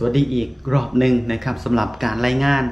สวัสดีอีกรอบหนึ่งนะครับสำหรับการรายงาน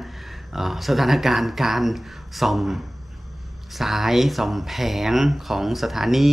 สถานการณ์การส่อมสายส่อมแผงของสถานี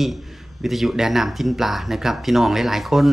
วิทยุแดนน้ำทินปลานะครับ พี่น้องหลาย ๆ คน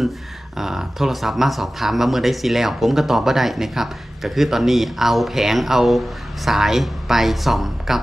โทรศัพท์มาสอบถามว่าเมื่อได้สิแล้ว ผมก็ตอบว่าได้นะครับ ก็คือตอนนี้เอาแผงเอาสายไปส่อมกับ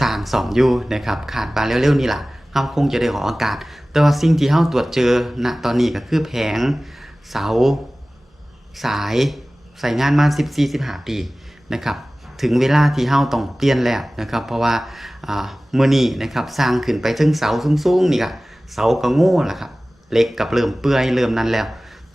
สางสองอยู่นะครับขาดไปเร็ว ๆ นี่แหละเฮาคงจะได้อออากาศ แต่ว่าสิ่งที่เฮาตรวจเจอณตอนนี้ก็คือแผงเสา สายใส่งานมา14 15ปีนะครับถึงเวลาที่เฮาต้องเปลี่ยนแล้วนะครับ เพราะว่าอ่าเมื่อนี้นะครับสร้างขึ้นไปถึงเสาสูงๆนี่ก็เสาก็โง่ละครับเหล็กกับเริ่มเปื่อยเริ่มนั้นแล้ว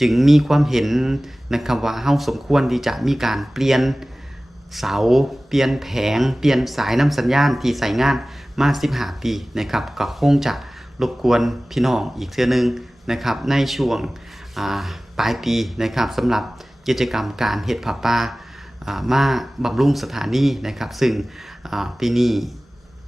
จึงมีความเห็นนะครับว่าเฮาสมควรที่จะมีการเปลี่ยนเสาเปลี่ยนแผง เปลี่ยนสายน้ำสัญญาณที่ใส่งานมา15ปีนะครับก็คงจะรบกวนพี่น้องอีกเทื่อนึงนะครับในช่วง ปลายปีนะครับสำหรับกิจกรรมการเฮ็ดผ้าป่าอ่ามาบำรุงสถานีนะครับ ซึ่งปีนี้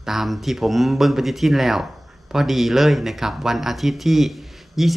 ตามที่ผมเบิ่งปฏิทินแล้ว พอดีเลยนะครับ วันอาทิตย์ที่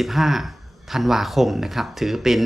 25 ธันวาคมนะครับ ถือเป็น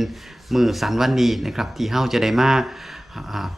มือสันวันดีนะครับ ที่เฮาจะได้มา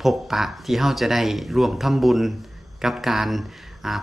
พบปะที่เฮาจะได้ร่วมทำบุญกับการ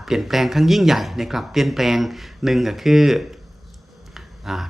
เปลี่ยนแปลงครั้งยิ่งใหญ่นะครับ เปลี่ยนแปลงหนึ่งก็คือ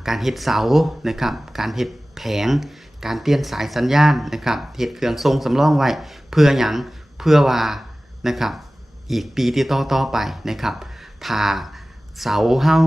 การเฮ็ดเสานะครับการเฮ็ดแผง การเปลี่ยนสายสัญญาณนะครับเฮ็ดเครื่องทรงสำรองไว้ เพื่อหยังเพื่อว่านะครับอีกปีที่ต่อต่อไปนะครับถ้าเสาเฮา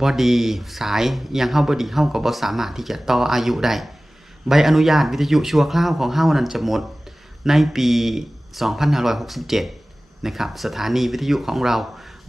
บอดีสายยังเฮาบอดีเฮาก็บ่สามารถที่จะต่ออายุได้ใบอนุญาตวิทยุชั่วคราวของเฮานั้นจะหมดในปี 2567 นะครับ สถานีวิทยุของเรา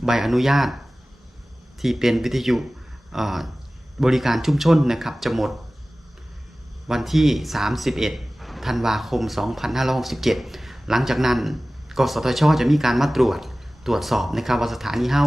ใบอนุญาตที่เป็นวิทยุ บริการชุมชนนะครับจะหมดวันที่ 31 ธันวาคม 2567 หลังจากนั้นกสทช จะมีการมาตรวจตรวจสอบนะครับว่าสถานีเฮ้า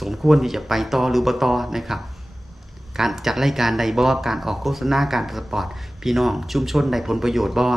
สมควรที่จะไปต่อหรือบ่ต่อนะครับ การจัดรายการใดบอการออกโฆษณาการสปอร์ตพี่น้องชุมชนได้ผลประโยชน์บอ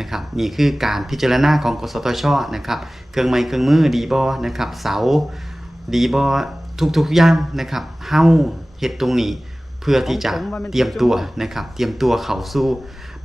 นะครับนี่คือการพิจารณาของกสทชนะครับ เครื่องไม้เครื่องมือดีบอนะครับเสาดีบอทุกๆอย่างนะครับเฮ้า เฮ็ดตรงนี้เพื่อที่จะเตรียมตัวนะครับ เตรียมตัวเข้าสู่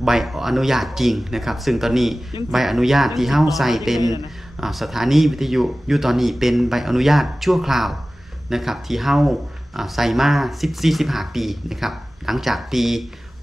ใบอนุญาตจริงนะครับ ซึ่งตอนนี้ใบอนุญาตที่เฮาใส่เป็นอ่าสถานีวิทยุอยู่ตอนนี้เป็นใบอนุญาตชั่วคราวนะครับ ที่เฮาอ่าใส่มา14 15ปีนะครับ หลังจากปี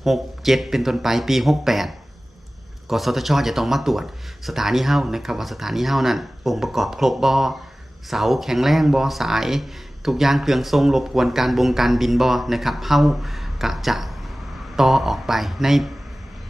67 เป็นต้นไปปี 68กสทชจะต้องมาตรวจสถานีเฮ้านะครับ ว่าสถานีเฮ้านั้นองค์ประกอบครบบอเสาแข็งแรงบอสาย ทุกอย่างเครื่องทรงรบกวนการบงการบินบอนะครับเฮ้ากะจะต่อออกไปใน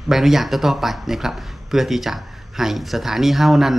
ใบอนุญาตต่อไปนะครับ เพื่อที่จะให้สถานีเฮ้านั้น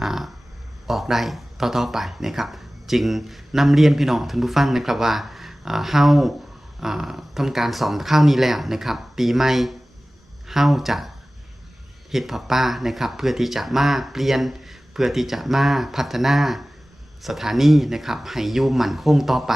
อออกได้ต่อๆไปนะครับ จึงนำเรียนพี่น้องท่านผู้ฟังนะครับว่าเฮาอ่าทำการสอมข้าวนี้แล้วนะครับ ปีใหม่เฮาจะเฮ็ดผับป้านะครับ เพื่อที่จะมาเปลี่ยนเพื่อที่จะมาพัฒนา สถานีนะครับให้อยู่มั่นคงต่อไป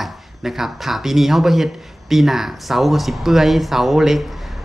นะครับถ้าปีนี้เฮาบ่เฮ็ดปีหน้าเสาก็สิเปื่อยเสาเล็ก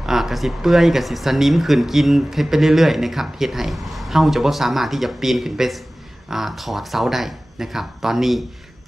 อ่าก็สิเปื่อยก็สิสนิมขึ้นกินไปเรื่อยๆนะครับเฮ็ดให้เฮาจะบ่สามารถที่จะปีนขึ้นไปอ่าถอดเสาได้นะครับ ตอนนี้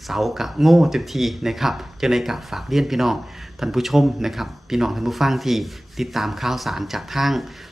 เสากะโง่เต็มทีนะครับจะในกะฝากเรียนพี่น้องท่านผู้ชมนะครับ พี่น้องท่านผู้ฟังที่ติดตามข่าวสารจากทาง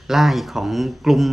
ไล่ของกลุ่ม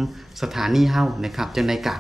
สถานีเฮ้านะครับจะในกะ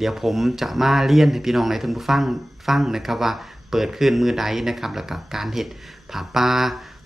เดี๋ยวผมจะมาเรียนให้พี่น้องในท่านผู้ฟังฟังนะครับว่าเปิดขึ้นมือใดนะครับแล้วก็การเห็ดผาป่า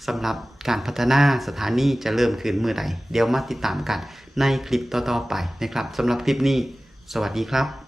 สำหรับการพัฒนาสถานีจะเริ่มขึ้นมือใด เดี๋ยวมาติดตามกันในคลิปต่อๆไปนะครับสำหรับคลิปนี้ สวัสดีครับ